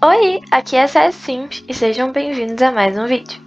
Oi, aqui é a Simp e sejam bem-vindos a mais um vídeo.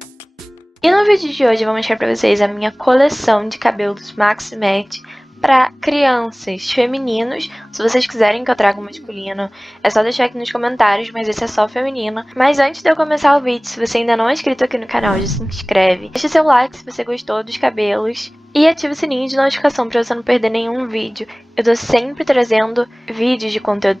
E no vídeo de hoje eu vou mostrar pra vocês a minha coleção de cabelos Max Matte para crianças, femininos. Se vocês quiserem que eu traga um masculino, é só deixar aqui nos comentários, mas esse é só feminino. Mas antes de eu começar o vídeo, se você ainda não é inscrito aqui no canal, já se inscreve. Deixa seu like se você gostou dos cabelos. E ative o sininho de notificação para você não perder nenhum vídeo. Eu tô sempre trazendo vídeos de conteúdo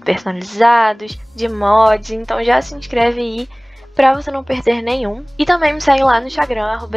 personalizados, de mods, então já se inscreve aí pra você não perder nenhum. E também me segue lá no Instagram, arroba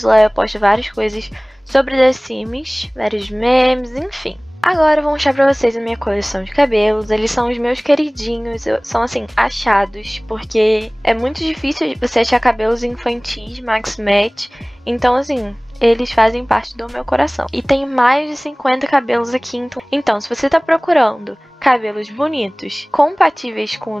lá eu posto várias coisas sobre The Sims, vários memes, enfim. Agora eu vou mostrar pra vocês a minha coleção de cabelos. Eles são os meus queridinhos, são assim, achados, porque é muito difícil você achar cabelos infantis, Max Matte. Então, assim, eles fazem parte do meu coração. E tem mais de 50 cabelos aqui, então, então se você tá procurando cabelos bonitos, compatíveis com o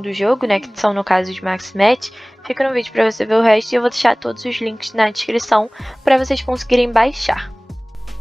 do jogo, né, que são no caso de Max Matte, fica no vídeo pra você ver o resto e eu vou deixar todos os links na descrição para vocês conseguirem baixar.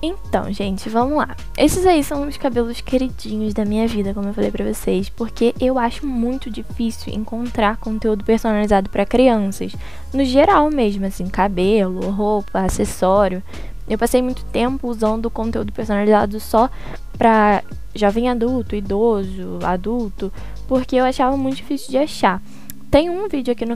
Então, gente, vamos lá. Esses aí são os cabelos queridinhos da minha vida, como eu falei pra vocês, porque eu acho muito difícil encontrar conteúdo personalizado para crianças. No geral mesmo, assim, cabelo, roupa, acessório. Eu passei muito tempo usando conteúdo personalizado só pra jovem adulto, idoso, adulto, porque eu achava muito difícil de achar. Tem um vídeo aqui no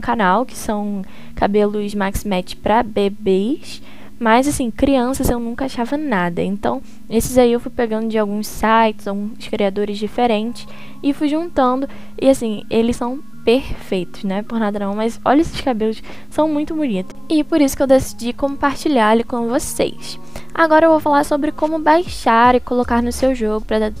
canal que são cabelos Max Match para bebês mas, assim, crianças eu nunca achava nada. Então, esses aí eu fui pegando de alguns sites, alguns criadores diferentes e fui juntando. E, assim, eles são perfeitos, né? Por nada não, mas olha esses cabelos, são muito bonitos. E por isso que eu decidi compartilhar ele com vocês. Agora eu vou falar sobre como baixar e colocar no seu jogo para dar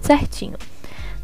certinho.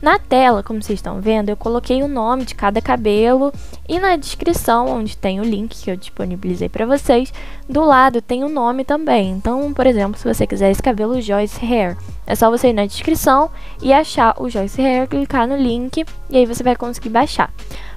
Na tela, como vocês estão vendo, eu coloquei o nome de cada cabelo e na descrição, onde tem o link que eu disponibilizei para vocês, do lado tem o nome também. Então, por exemplo, se você quiser esse cabelo Joyce Hair, é só você ir na descrição e achar o Joyce Hair, clicar no link e aí você vai conseguir baixar.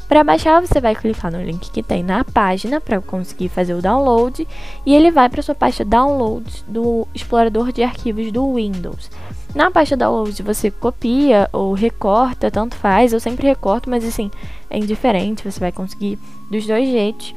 Para baixar, você vai clicar no link que tem na página para conseguir fazer o download e ele vai para sua pasta download do explorador de arquivos do Windows. Na pasta download você copia ou recorta, tanto faz. Eu sempre recorto, mas assim, é indiferente, você vai conseguir dos dois jeitos.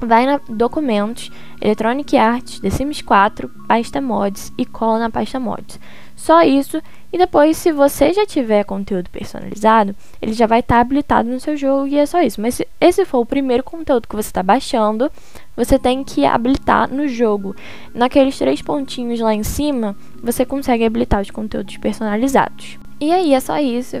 Vai na documentos, Electronic Arts, The Sims 4, pasta mods e cola na pasta mods. Só isso e depois, se você já tiver conteúdo personalizado, ele já vai estar tá habilitado no seu jogo e é só isso. Mas se esse for o primeiro conteúdo que você está baixando, você tem que habilitar no jogo. Naqueles três pontinhos lá em cima, você consegue habilitar os conteúdos personalizados. E aí é só isso,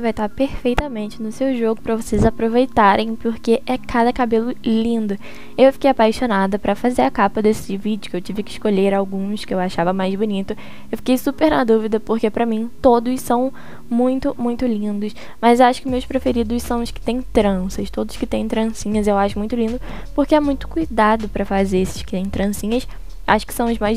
vai estar perfeitamente no seu jogo para vocês aproveitarem, porque é cada cabelo lindo. Eu fiquei apaixonada para fazer a capa desse vídeo, que eu tive que escolher alguns que eu achava mais bonito. Eu fiquei super na dúvida, porque para mim todos são muito, muito lindos. Mas acho que meus preferidos são os que têm tranças. Todos que têm trancinhas eu acho muito lindo, porque é muito cuidado para fazer esses que têm trancinhas acho que são os mais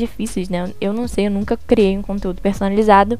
difíceis, né? Eu não sei, eu nunca criei um conteúdo personalizado,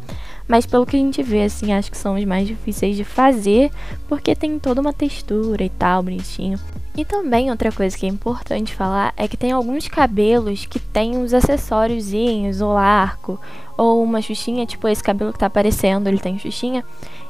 mas pelo que a gente vê, assim, acho que são os mais difíceis de fazer, porque tem toda uma textura e tal, bonitinho. E também outra coisa que é importante falar é que tem alguns cabelos que tem uns acessóriozinhos, ou arco, ou uma xuxinha, tipo esse cabelo que tá aparecendo, ele tem xuxinha.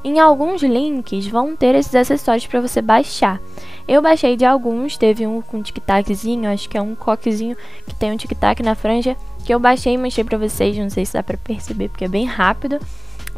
Em alguns links vão ter esses acessórios para você baixar. Eu baixei de alguns, teve um com tic-taczinho, acho que é um coquezinho que tem um tic-tac na franja, que eu baixei e mostrei pra vocês, não sei se dá pra perceber porque é bem rápido.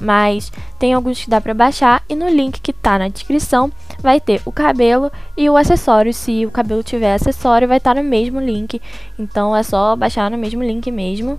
Mas tem alguns que dá pra baixar e no link que tá na descrição vai ter o cabelo e o acessório. Se o cabelo tiver acessório, vai estar tá no mesmo link. Então é só baixar no mesmo link mesmo.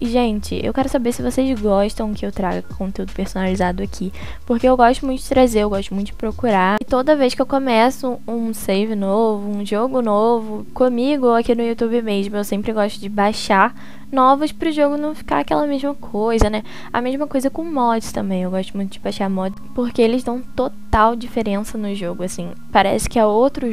Gente, eu quero saber se vocês gostam que eu traga conteúdo personalizado aqui. Porque eu gosto muito de trazer, eu gosto muito de procurar. E toda vez que eu começo um save novo, um jogo novo, comigo ou aqui no YouTube mesmo, eu sempre gosto de baixar novos para o jogo não ficar aquela mesma coisa, né? A mesma coisa com mods também. Eu gosto muito de baixar mods porque eles dão total diferença no jogo, assim. Parece que é outro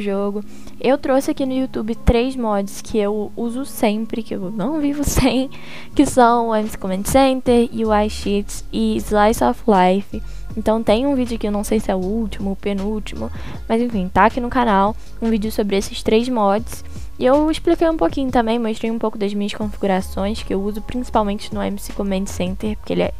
jogo. Eu trouxe aqui no YouTube três mods que eu uso sempre, que eu não vivo sem, que são o MC Command Center, UI Sheets e Slice of Life. Então tem um vídeo aqui, eu não sei se é o último, o penúltimo, mas enfim, tá aqui no canal um vídeo sobre esses três mods. E eu expliquei um pouquinho também, mostrei um pouco das minhas configurações que eu uso principalmente no MC Command Center, porque ele é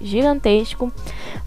gigantesco.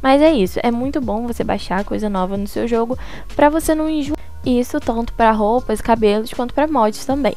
Mas é isso, é muito bom você baixar coisa nova no seu jogo para você não enjoar. Isso tanto para roupas, cabelos quanto para mods também.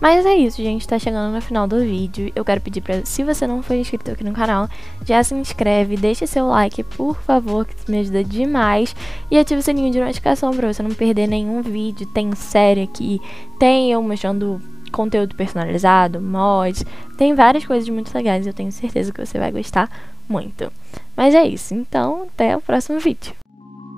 Mas é isso, gente, tá chegando no final do vídeo. Eu quero pedir pra, se você não for inscrito aqui no canal, já se inscreve, deixe seu like, por favor, que isso me ajuda demais. E ative o sininho de notificação pra você não perder nenhum vídeo. Tem série aqui, tem eu mostrando conteúdo personalizado, mods, tem várias coisas muito legais. Eu tenho certeza que você vai gostar muito. Mas é isso, então até o próximo vídeo.